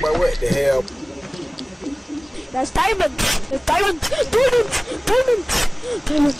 But what the hell? That's diamond. That's diamond. Diamond. Diamond. Diamond.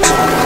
diamond.